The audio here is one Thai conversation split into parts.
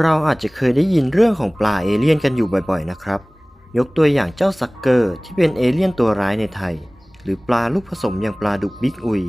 เราอาจจะเคยได้ยินเรื่องของปลาเอเลี่ยนกันอยู่บ่อยๆนะครับ ยกตัวอย่างเจ้าซักเกอร์ที่เป็นเอเลี่ยนตัวร้ายในไทย หรือปลาลูกผสมอย่างปลาดุกบิ๊กอุย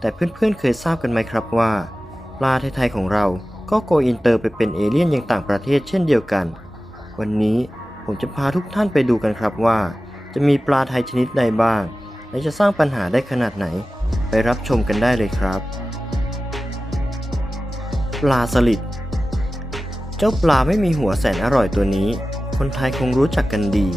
แต่เพื่อนๆเคยทราบกันไหมครับว่า ปลาไทยๆของเราก็โกอินเตอร์ไปเป็นเอเลี่ยนอยังต่างประเทศเช่นเดียวกัน วันนี้ผมจะพาทุกท่านไปดูกันครับว่า จะมีปลาไทยชนิดใดบ้าง และจะสร้างปัญหาได้ขนาดไหน ไปรับชมกันได้เลยครับ ปลาสลิด เจ้าปลาไม่มีหัวแสนอร่อยตัวนี้ คนไทยคงรู้จักกันดี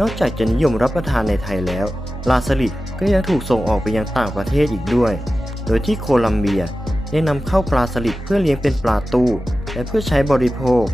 นอกจากจะนิยมรับประทานในไทยแล้ว ปลาสลิดก็ยังถูกส่งออกไปยังต่างประเทศอีกด้วย โดยที่โคลัมเบียได้นำเข้าปลาสลิดเพื่อเลี้ยงเป็นปลาตู้ และเพื่อใช้บริโภค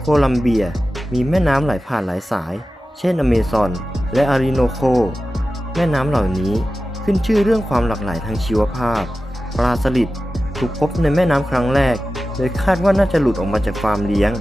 โคลัมเบียมีแม่น้ำไหลผ่านหลายสาย เช่นอเมซอน และอาริโนโค แม่น้ำเหล่านี้ขึ้นชื่อเรื่องความหลากหลายทางชีวภาพ ปลาสลิดถูกพบในแม่น้ำครั้งแรก โดยคาดว่าน่าจะหลุดออกมาจากฟาร์มเลี้ยง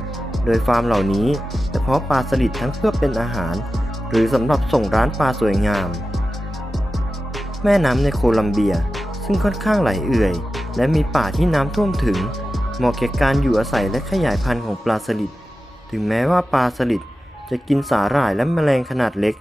โดยฟาร์มเหล่านี้จะเพาะปลาสลิดทั้งเพื่อเป็นอาหาร หรือสำหรับส่งร้านปลาสวยงาม แม่น้ำในโคลัมเบีย ซึ่งค่อนข้างไหลเอื่อย และมีป่าที่น้ำท่วมถึง เหมาะแก่การอยู่อาศัยและขยายพันธุ์ของปลาสลิด ถึงแม้ว่าปลาสลิดจะกินสาหร่ายและแมลงขนาดเล็ก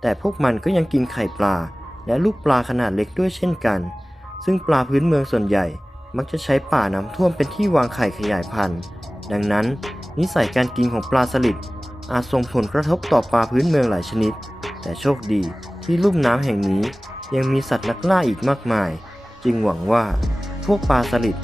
แต่พวกมันก็ยังกินไข่ปลา และลูกปลาขนาดเล็กด้วยเช่นกัน ซึ่งปลาพื้นเมืองส่วนใหญ่ มักจะใช้ป่าน้ำท่วมเป็นที่วางไข่ขยายพันธุ์ ดังนั้น นิสัยการกินของปลาสลิดอาจส่งผลกระทบต่อปลาพื้นเมืองหลายชนิด แต่โชคดีที่ลุ่มน้ำแห่งนี้ยังมีสัตว์นักล่าอีกมากมาย จึงหวังว่าพวกปลาสลิด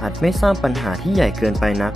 อาจไม่สร้างปัญหาที่ใหญ่เกินไปนัก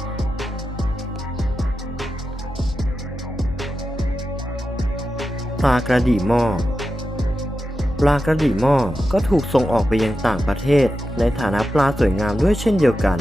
ปลากระดี่หม้อ ปลากระดี่หม้อก็ถูกส่งออกไปยังต่างประเทศ ในฐานะปลาสวยงามด้วยเช่นเดียวกัน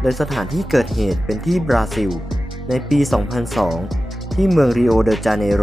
โดยสถานที่เกิดเหตุเป็นที่บราซิล ในปี 2002 ที่เมืองริโอเดจาเนโร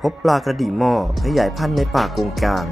พบปลากระดี่หม้อขยายพันธุ์ในป่ากงกลาง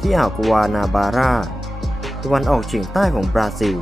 ที่อ่าวกัวานาบาร่าตะวันออกเฉียงใต้ของบราซิล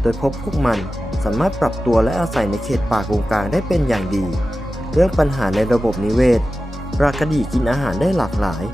โดยพบพวกมันสามารถปรับตัวและอาศัยในเขตป่ากงกลางได้เป็นอย่างดี เรื่องปัญหาในระบบนิเวศปลากระดี่กินอาหารได้หลากหลาย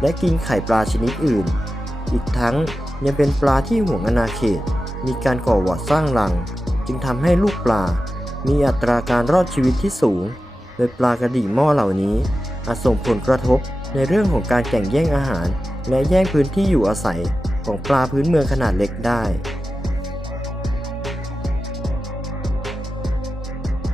และกินไข่ปลาชนิดอื่น อีกทั้งยังเป็นปลาที่ห่วงอาณาเขต มีการก่อวอดสร้างรัง จึงทำให้ลูกปลา มีอัตราการรอดชีวิตที่สูง โดยปลากระดี่งหม้อเหล่านี้ อาจส่งผลกระทบในเรื่องของการแข่งแย่งอาหาร และแย่งพื้นที่อยู่อาศัยของปลาพื้นเมืองขนาดเล็กได้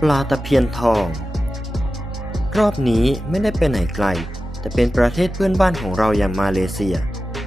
ปลาตะเพียนทอง รอบนี้ไม่ได้ไปไหนไกล แต่เป็นประเทศเพื่อนบ้านของเราอย่างมาเลเซีย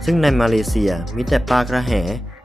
ซึ่งในมาเลเซียมีแต่ปลากระแห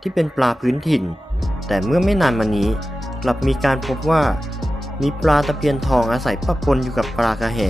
ที่เป็นปลาพื้นถิ่น แต่เมื่อไม่นานมานี้กลับมีการพบว่า มีปลาตะเพียนทองอาศัยปะปนอยู่กับปลากระแห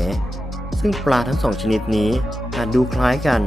ซึ่งปลาทั้งสองชนิดนี้อาจดูคล้ายกัน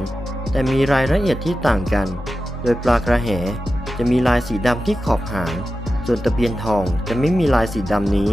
แต่มีรายละเอียดที่ต่างกัน โดยปลากระแหจะมีลายสีดำที่ขอบหาง ส่วนตะเพียนทองจะไม่มีลายสีดำนี้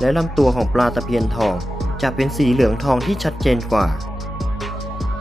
และลำตัวของปลาตะเพียนทอง จะเป็นสีเหลืองทองที่ชัดเจนกว่า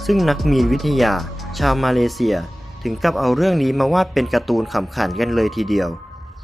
ซึ่งนักมีนวิทยา ชาวมาเลเซียถึงกับเอาเรื่องนี้มาวาดเป็นการ์ตูนขำขันกันเลยทีเดียว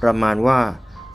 ประมาณว่า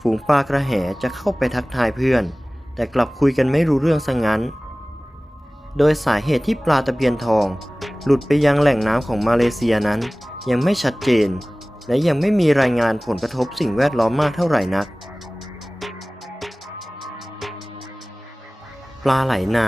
ฝูงปลากระแหจะเข้าไปทักทายเพื่อน แต่กลับคุยกันไม่รู้เรื่องซะงั้น โดยสาเหตุที่ปลาตะเพียนทอง หลุดไปยังแหล่งน้ำของมาเลเซียนั้น ยังไม่ชัดเจน และยังไม่มีรายงานผลกระทบสิ่งแวดล้อมมากเท่าไหร่นัก ปลาไหลนา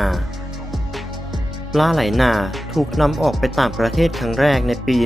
ปลาไหลนาถูกนำออกไปต่างประเทศครั้งแรกในปี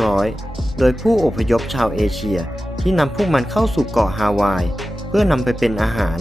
1900 โดยผู้อพยพชาวเอเชียที่นำพวกมันเข้าสู่เกาะฮาวาย เพื่อนำไปเป็นอาหาร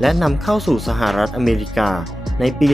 และนำเข้าสู่สหรัฐอเมริกาในปี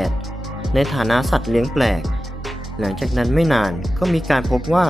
2008 ในฐานะสัตว์เลี้ยงแปลก หลังจากนั้นไม่นานก็มีการพบว่า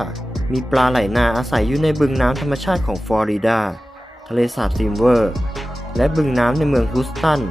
มีปลาไหลนาอาศัยอยู่ในบึงน้ำธรรมชาติของฟลอริดา ทะเลสาบซิมเวอร์ และบึงน้ำในเมืองฮูสตัน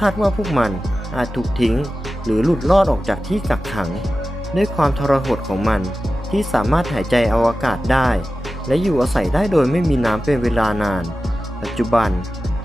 คาดว่าพวกมันอาจถูกทิ้ง หรือหลุดรอดออกจากที่กักขัง ด้วยความทรหดของมันที่สามารถหายใจเอาอากาศได้ และอยู่อาศัยได้โดยไม่มีน้ำเป็นเวลานาน ปัจจุบัน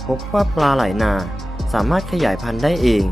พบว่าปลาไหลนาสามารถขยายพันธุ์ได้เอง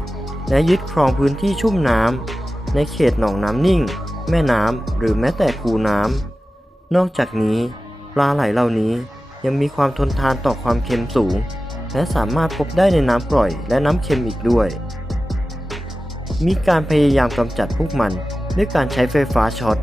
และยึดครองพื้นที่ชุ่มน้ำในเขตหนองน้ำนิ่ง แม่น้ำหรือแม้แต่คูน้ำนอกจากนี้ ปลาไหลเหล่านี้ยังมีความทนทานต่อความเค็มสูง และสามารถพบได้ในน้ำกร่อยและน้ำเค็มอีกด้วย มีการพยายามกำจัดพวกมันด้วยการใช้ไฟฟ้าช็อต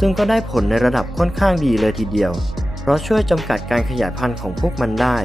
ซึ่งก็ได้ผลในระดับค่อนข้างดีเลยทีเดียว เพราะช่วยจำกัดการขยายพันธุ์ของพวกมันได้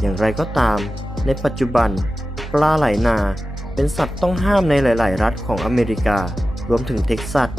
อย่างไรก็ตาม ในปัจจุบัน ปลาไหลนา เป็นสัตว์ต้องห้ามในหลาย ๆ รัฐของอเมริกา รวมถึงเท็กซัส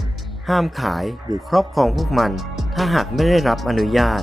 ห้ามขายหรือครอบครองพวกมัน ถ้าหากไม่ได้รับอนุญาต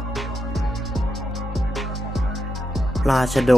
ปลาชะโด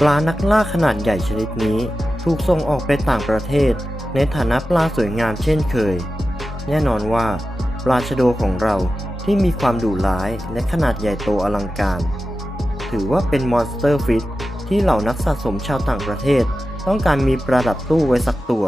ปลานักล่าขนาดใหญ่ชนิดนี้ ถูกส่งออกไปต่างประเทศ ในฐานะปลาสวยงามเช่นเคย แน่นอนว่า ปลาชะโดของเราที่มีความดุร้ายและขนาดใหญ่โตอลังการ ถือว่าเป็นมอนสเตอร์ฟิชที่เหล่านักสะสมชาวต่างประเทศ ต้องการมีประดับตู้ไว้สักตัว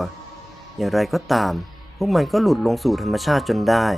อย่างไรก็ตาม พวกมันก็หลุดลงสู่ธรรมชาติจนได้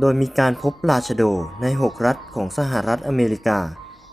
โดยมีการพบปลาชะโดใน 6 รัฐของสหรัฐอเมริกา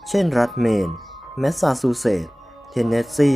เช่นรัฐเมน แมสซาชูเซตส์ เทนเนสซี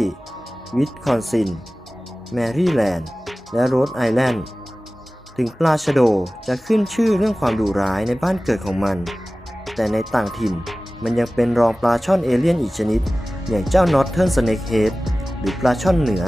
วิสคอนซิน แมรี่แลนด์ และโรดไอแลนด์ ถึงปลาชะโดจะขึ้นชื่อเรื่องความดุร้ายในบ้านเกิดของมัน แต่ในต่างถิ่นมันยังเป็นรองปลาช่อนเอเลี่ยนอีกชนิด อย่างเจ้านอตเทิร์นสเนกเฮดหรือปลาช่อนเหนือ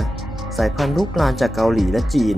สายพันธุ์ลูกลานจากเกาหลีและจีน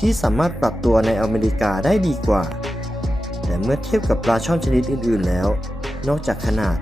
ที่สามารถปรับตัวในอเมริกาได้ดีกว่า แต่เมื่อเทียบกับปลาช่อนชนิดอื่น ๆ แล้ว นอกจากขนาด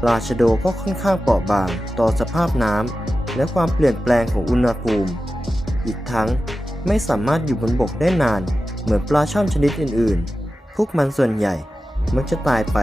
ปลาชะโดก็ค่อนข้างเปราะบางต่อสภาพน้ำและความเปลี่ยนแปลงของอุณหภูมิ อีกทั้งไม่สามารถอยู่บนบกได้นานเหมือนปลาช่อนชนิดอื่นๆ พวกมันส่วนใหญ่มักจะตายไป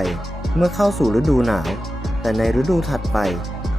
เมื่อเข้าสู่ฤดูหนาว แต่ในฤดูถัดไป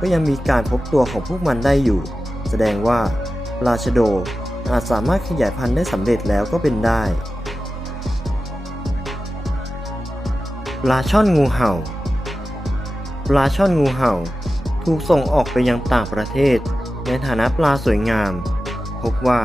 ก็ยังมีการพบตัวของพวกมันได้อยู่ แสดงว่าปลาชะโดอาจสามารถขยายพันธุ์ได้สำเร็จแล้วก็เป็นได้ปลาช่อนงูเห่า ปลาช่อนงูเห่า ถูกส่งออกไปยังต่างประเทศ ในฐานะปลาสวยงาม พบว่า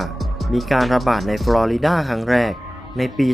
มีการระบาดในฟลอริดาครั้งแรกในปี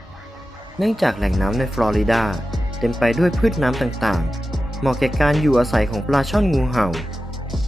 2000 เนื่องจากแหล่งน้ำในฟลอริดาเต็มไปด้วยพืชน้ำต่างๆ เหมาะแก่การอยู่อาศัยของปลาช่อนงูเห่า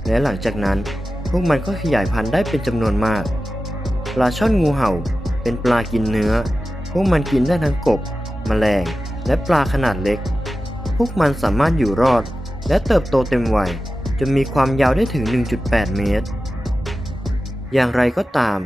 และหลังจากนั้นพวกมันก็ขยายพันธุ์ได้เป็นจำนวนมาก ปลาช่อนงูเห่าเป็นปลากินเนื้อ พวกมันกินได้ทั้งกบ แมลง และปลาขนาดเล็ก วกมันสามารถอยู่รอด และเติบโตเต็มวัยจนมีความยาวได้ถึง 1.8 เมตร อย่างไรก็ตาม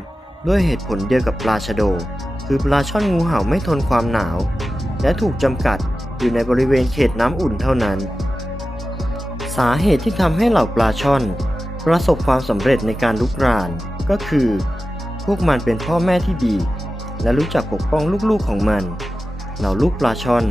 ด้วยเหตุผลเดียวกับปลาชะโด คือปลาช่อนงูเห่าไม่ทนความหนาว และถูกจำกัดอยู่ในบริเวณเขตน้ำอุ่นเท่านั้น สาเหตุที่ทำให้เหล่าปลาช่อน ประสบความสำเร็จในการลุกราน ก็คือ พวกมันเป็นพ่อแม่ที่ดี และรู้จักปกป้องลูกๆของมัน เหล่าลูกปลาช่อน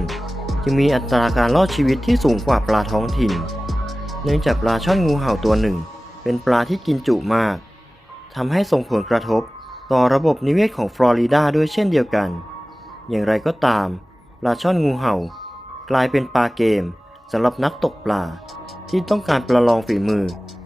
จึงมีอัตราการรอดชีวิตที่สูงกว่าปลาท้องถิ่น เนื่องจากปลาช่อนงูเห่าตัวหนึ่ง เป็นปลาที่กินจุมากทำให้ส่งผลกระทบ ต่อระบบนิเวศของฟลอริดาด้วยเช่นเดียวกัน อย่างไรก็ตาม ปลาช่อนงูเห่า กลายเป็นปลาเกมสำหรับนักตกปลา ที่ต้องการประลองฝีมือ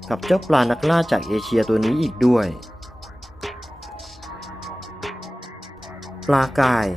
กับเจ้าปลานักล่าจากเอเชียตัวนี้อีกด้วย ปลากาย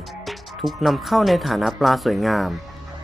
ถูกนำเข้าในฐานะปลาสวยงาม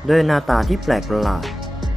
ด้วยหน้าตาที่แปลกประหลาด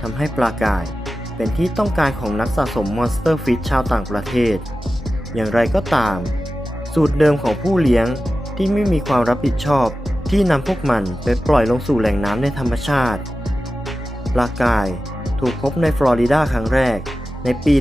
ทำให้ปลากาย เป็นที่ต้องการของนักสะสมมอนสเตอร์ฟิชชาวต่างประเทศ อย่างไรก็ตาม สูตรเดิมของผู้เลี้ยงที่ไม่มีความรับผิดชอบที่นำพวกมันไปปล่อยลงสู่แหล่งน้ำในธรรมชาติ ปลากายถูกพบในฟลอริดาครั้งแรกในปี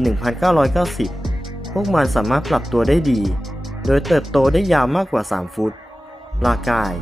1990 พวกมันสามารถปรับตัวได้ดี โดยเติบโตได้ยาวมากกว่า 3 ฟุต ปลากาย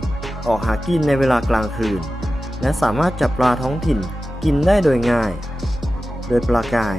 ออกหากินในเวลากลางคืน และสามารถจับปลาท้องถิ่นกินได้โดยง่าย โดยปลากาย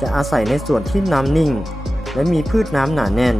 จะอาศัยในส่วนที่น้ำนิ่ง และมีพืชน้ำหนาแน่น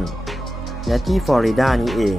และที่ฟลอริดานี้เอง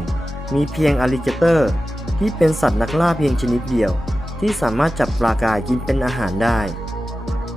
มีเพียงอลิเกเตอร์ ที่เป็นสัตว์นักล่าเพียงชนิดเดียว ที่สามารถจับปลากายกินเป็นอาหารได้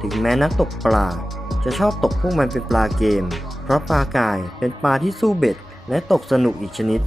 ถึงแม้นักตกปลาจะชอบตกพวกมันเป็นปลาเกม เพราะปลากายเป็นปลาที่สู้เบ็ดและตกสนุกอีกชนิด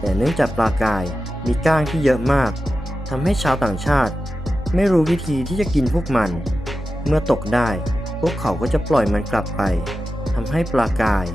แต่เนื่องจากปลากายมีก้างที่เยอะมาก ทำให้ชาวต่างชาติ ไม่รู้วิธีที่จะกินพวกมัน เมื่อตกได้ พวกเขาก็จะปล่อยมันกลับไปทำให้ปลากาย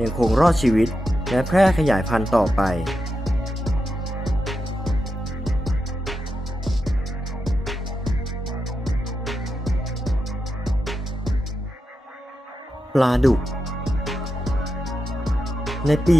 ยังคงรอดชีวิตและแพร่ขยายพันธุ์ต่อไปปลาดุก ในปี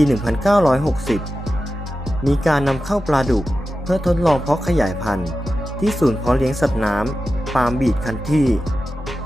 1960 มีการนำเข้าปลาดุก เพื่อทดลองเพาะขยายพันธุ์ ที่ศูนย์เพาะเลี้ยงสัตว์น้ำปาล์มบีดคันที่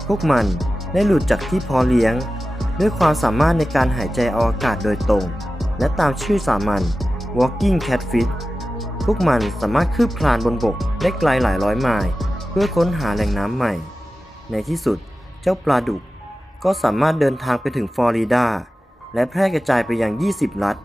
พวกมันได้หลุดจากที่เพาะเลี้ยง ด้วยความสามารถในการหายใจเอาอากาศโดยตรง และตามชื่อสามัญ walking catfish พวกมันสามารถคืบคลานบนบกได้ไกลหลายร้อยไมล์เพื่อค้นหาแหล่งน้ำใหม่ ในที่สุดเจ้าปลาดุก ก็สามารถเดินทางไปถึงฟลอริดา และแพร่กระจายไปยัง 20 รัฐ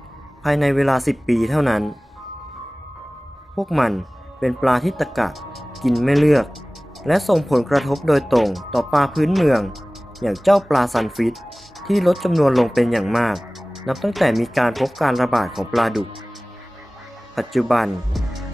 ภายในเวลา 10 ปีเท่านั้น พวกมันเป็นปลาที่ตะกะกินไม่เลือก และส่งผลกระทบโดยตรงต่อปลาพื้นเมือง อย่างเจ้าปลาซันฟิตที่ลดจำนวนลงเป็นอย่างมาก นับตั้งแต่มีการพบการระบาดของปลาดุก ปัจจุบัน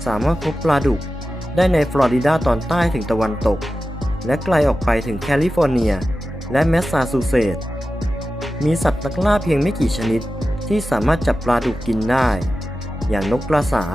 สามารถพบปลาดุกได้ในฟลอริดาตอนใต้ถึงตะวันตก และไกลออกไปถึงแคลิฟอร์เนีย และแมสซาชูเซตส์มีสัตว์นักล่าเพียงไม่กี่ชนิดที่สามารถจับปลาดุกกินได้ อย่างนกกระสา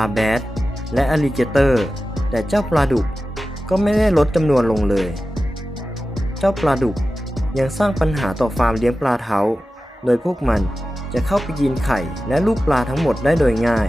าแบดและอลิเกเตอร์ แต่เจ้าปลาดุกก็ไม่ได้ลดจำนวนลงเลย เจ้าปลาดุกยังสร้างปัญหาต่อฟาร์มเลี้ยงปลาเท้าโดยพวกมันจะเข้าไปกินไข่และลูกปลาทั้งหมดได้โดยง่าย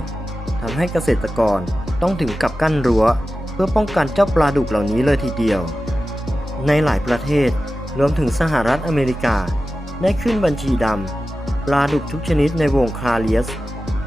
ทำให้เกษตรกรต้องถึงกับกั้นรั้ว เพื่อป้องกันเจ้าปลาดุกเหล่านี้เลยทีเดียว ในหลายประเทศรวมถึงสหรัฐอเมริกา ได้ขึ้นบัญชีดำปลาดุกทุกชนิดในวงคาเลียส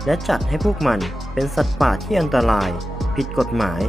และจัดให้พวกมันเป็นสัตว์ป่าที่อันตราย ผิดกฎหมาย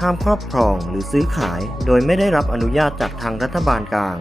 ห้ามครอบครองหรือซื้อขาย โดยไม่ได้รับอนุญาตจากทางรัฐบาลกลาง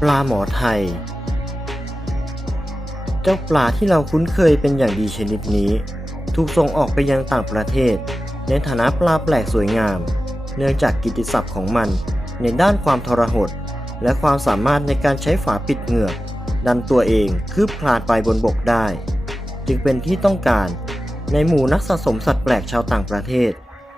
ปลาหมอไทย เจ้าปลาที่เราคุ้นเคยเป็นอย่างดีชนิดนี้ ถูกส่งออกไปยังต่างประเทศ ในฐานะปลาแปลกสวยงาม เนื่องจากกิตติศัพท์ของมันในด้านความทรหดและความสามารถในการใช้ฝาปิดเหงือก ดันตัวเองคืบคลานไปบนบกได้ จึงเป็นที่ต้องการในหมู่นักสะสมสัตว์แปลกชาวต่างประเทศ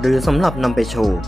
หรือสำหรับนำไปโชว์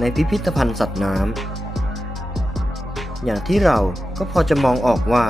ในพิพิธภัณฑ์สัตว์น้ำ อย่างที่เราก็พอจะมองออกว่า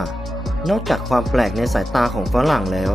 นอกจากความแปลกในสายตาของฝรั่งแล้ว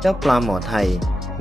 เจ้าปลาหมอไทย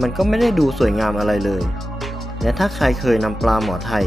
มันก็ไม่ได้ดูสวยงามอะไรเลย และถ้าใครเคยนำปลาหมอไทย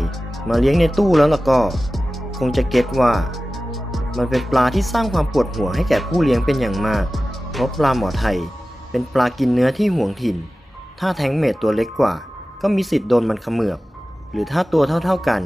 มาเลี้ยงในตู้แล้วล่ะก็ คงจะเก็ตว่า มันเป็นปลาที่สร้างความปวดหัวให้แก่ผู้เลี้ยงเป็นอย่างมาก เพราะปลาหมอไทย เป็นปลากินเนื้อที่ห่วงถิ่น ถ้าแทงเมตตัวเล็กกว่า ก็มีสิทธิ์โดนมันเขมือบ หรือถ้าตัวเท่าๆกัน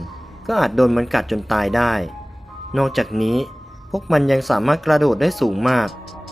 ก็อาจโดนมันกัดจนตายได้ นอกจากนี้ พวกมันยังสามารถกระโดดได้สูงมาก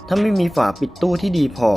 ถ้าไม่มีฝาปิดตู้ที่ดีพอ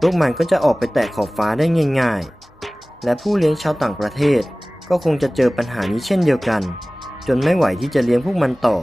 พวกมันก็จะออกไปแตะขอบฟ้าได้ง่าย ๆ และผู้เลี้ยงชาวต่างประเทศ ก็คงจะเจอปัญหานี้เช่นเดียวกัน จนไม่ไหวที่จะเลี้ยงพวกมันต่อ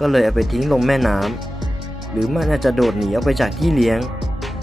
ก็เลยเอาไปทิ้งลงแม่น้ำหรือมันอาจจะโดดหนีออกไปจากที่เลี้ยง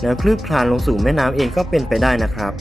แล้วคลืบคลานลงสู่แม่น้ำเองก็เป็นไปได้นะครับ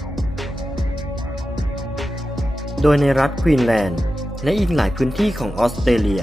โดยในรัฐควีนแลนด์ และอีกหลายพื้นที่ของออสเตรเลีย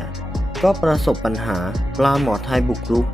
ก็ประสบปัญหาปลาหมอไทยบุกรุก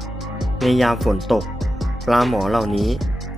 ในยามฝนตก ปลาหมอเหล่านี้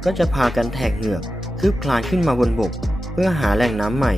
ก็จะพากันแทกเหงือกคืบคลานขึ้นมาบนบก เพื่อหาแหล่งน้ำใหม่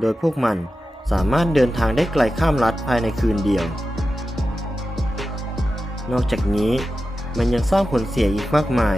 โดยพวกมันสามารถเดินทางได้ไกลข้ามรัฐภายในคืนเดียว นอกจากนี้มันยังสร้างผลเสียอีกมากมาย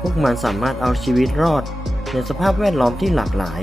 พวกมันสามารถเอาชีวิตรอด ในสภาพแวดล้อมที่หลากหลาย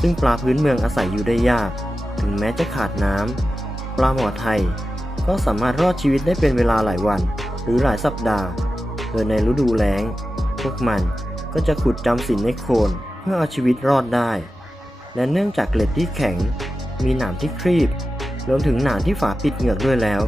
ซึ่งปลาพื้นเมืองอาศัยอยู่ได้ยาก ถึงแม้จะขาดน้ำ ปลาหมอไทย ก็สามารถรอดชีวิตได้เป็นเวลาหลายวัน หรือหลายสัปดาห์ โดยในฤดูแล้ง พวกมันก็จะขุดจำศีลในโคลนเพื่อเอาชีวิตรอดได้ และเนื่องจากเกล็ดที่แข็ง มีหนามที่ครีบ รวมถึงหนามที่ฝาปิดเหงือกด้วยแล้ว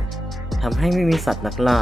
ทำให้ไม่มีสัตว์นักล่า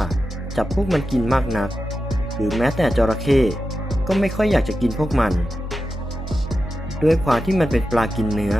จับพวกมันกินมากนัก หรือแม้แต่จระเข้ก็ไม่ค่อยอยากจะกินพวกมัน ด้วยความที่มันเป็นปลากินเนื้อ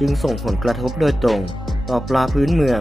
จึงส่งผลกระทบโดยตรง ต่อปลาพื้นเมือง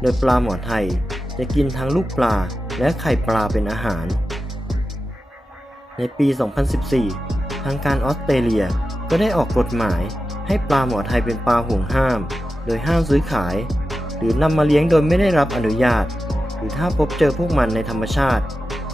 โดยปลาหมอไทยจะกินทั้งลูกปลาและไข่ปลาเป็นอาหาร ในปี 2014 ทางการออสเตรเลียก็ได้ออกกฎหมายให้ปลาหมอไทยเป็นปลาห่วงห้าม โดยห้ามซื้อขาย หรือนำมาเลี้ยงโดยไม่ได้รับอนุญาต หรือถ้าพบเจอพวกมันในธรรมชาติ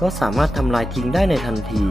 ก็สามารถทำลายทิ้งได้ในทันที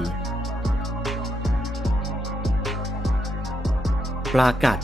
ปลากัด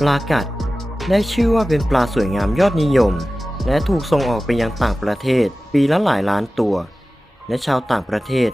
ปลากัด ได้ชื่อว่าเป็นปลาสวยงามยอดนิยม และถูกส่งออกไปยังต่างประเทศ ปีละหลายล้านตัว และชาวต่างประเทศ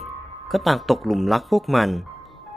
ก็ต่างตกหลุมรักพวกมัน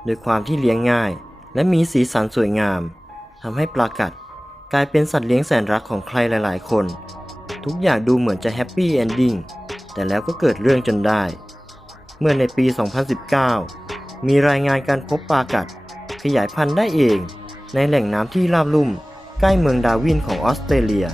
โดยความที่เลี้ยงง่าย และมีสีสันสวยงามทำให้ปลากัด กลายเป็นสัตว์เลี้ยงแสนรักของใครหลาย ๆ คน ทุกอย่างดูเหมือนจะแฮปปี้เอนดิ้งแต่แล้วก็เกิดเรื่องจนได้ เมื่อในปี 2019 มีรายงานการพบปลากัด ขยายพันธุ์ได้เอง ในแหล่งน้ำที่ราบลุ่ม ใกล้เมืองดาวินของออสเตรเลีย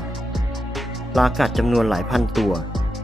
ปลากัดจำนวนหลายพันตัว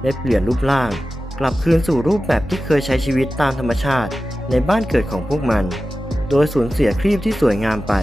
ได้เปลี่ยนรูปร่าง กลับคืนสู่รูปแบบที่เคยใช้ชีวิตตามธรรมชาติในบ้านเกิดของพวกมัน โดยสูญเสียครีบที่สวยงามไป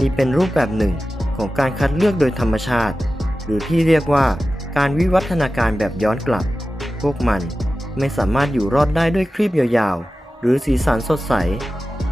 นี่เป็นรูปแบบหนึ่งของการคัดเลือกโดยธรรมชาติ หรือที่เรียกว่าการวิวัฒนาการแบบย้อนกลับ พวกมันไม่สามารถอยู่รอดได้ด้วยครีบยาวๆ หรือสีสันสดใส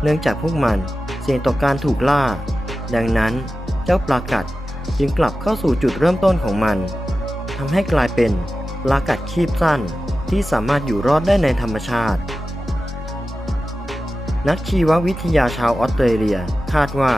เนื่องจากพวกมันเสี่ยงต่อการถูกล่า ดังนั้นเจ้าปลากัดจึงกลับเข้าสู่จุดเริ่มต้นของมันทำให้กลายเป็นปลากัดคีบสั้นที่สามารถอยู่รอดได้ในธรรมชาติ นักชีววิทยาชาวออสเตรเลียคาดว่า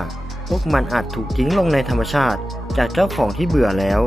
พวกมันอาจถูกทิ้งลงในธรรมชาติ จากเจ้าของที่เบื่อแล้ว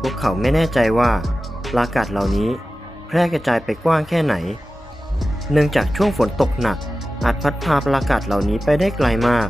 พวกเขาไม่แน่ใจว่าปลากัดเหล่านี้ แพร่กระจายไปกว้างแค่ไหน เนื่องจากช่วงฝนตกหนัก อาจพัดพาปลากัดเหล่านี้ไปได้ไกลมาก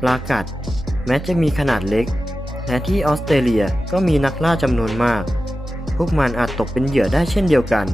ปลากัด แม้จะมีขนาดเล็กแต่ที่ออสเตรเลียก็มีนักล่าจำนวนมาก พวกมันอาจตกเป็นเหยื่อได้เช่นเดียวกัน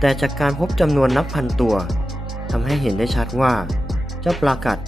แต่จากการพบจำนวนนับพันตัวทำให้เห็นได้ชัดว่า เจ้าปลากัด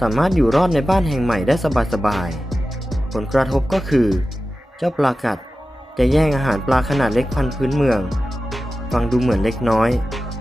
สามารถอยู่รอดในบ้านแห่งใหม่ได้สบายๆ ผลกระทบก็คือ เจ้าปลากัดจะแย่งอาหารปลาขนาดเล็กพันพื้นเมือง ฟังดูเหมือนเล็กน้อย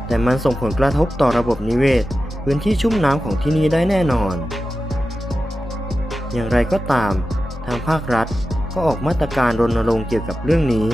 แต่มันส่งผลกระทบต่อระบบนิเวศ พื้นที่ชุ่มน้ำของที่นี่ได้แน่นอน อย่างไรก็ตาม ทางภาครัฐก็ออกมาตรการรณรงค์เกี่ยวกับเรื่องนี้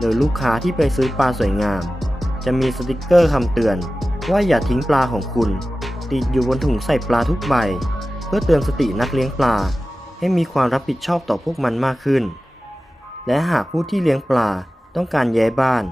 โดยลูกค้าที่ไปซื้อปลาสวยงาม จะมีสติกเกอร์คำเตือนว่าอย่าทิ้งปลาของคุณ ติดอยู่บนถุงใส่ปลาทุกใบ เพื่อเตือนสตินักเลี้ยงปลา ให้มีความรับผิดชอบต่อพวกมันมากขึ้น และหากผู้ที่เลี้ยงปลาต้องการย้ายบ้าน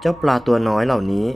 เจ้าปลาตัวน้อยเหล่านี้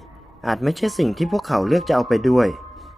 อาจไม่ใช่สิ่งที่พวกเขาเลือกจะเอาไปด้วย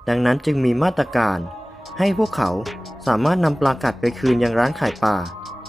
ดังนั้นจึงมีมาตรการ ให้พวกเขาสามารถนำปลากัดไปคืนยังร้านขายปลา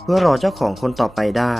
เพื่อรอเจ้าของคนต่อไปได้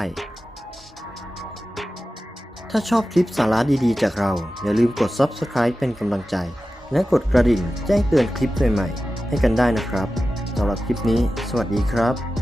ถ้าชอบคลิปสาระดีๆ จากเรา อย่าลืมกด Subscribe เป็นกำลังใจ และกดกระดิ่งแจ้งเตือนคลิปใหม่ๆ ให้กันได้นะครับสำหรับคลิปนี้ สวัสดีครับ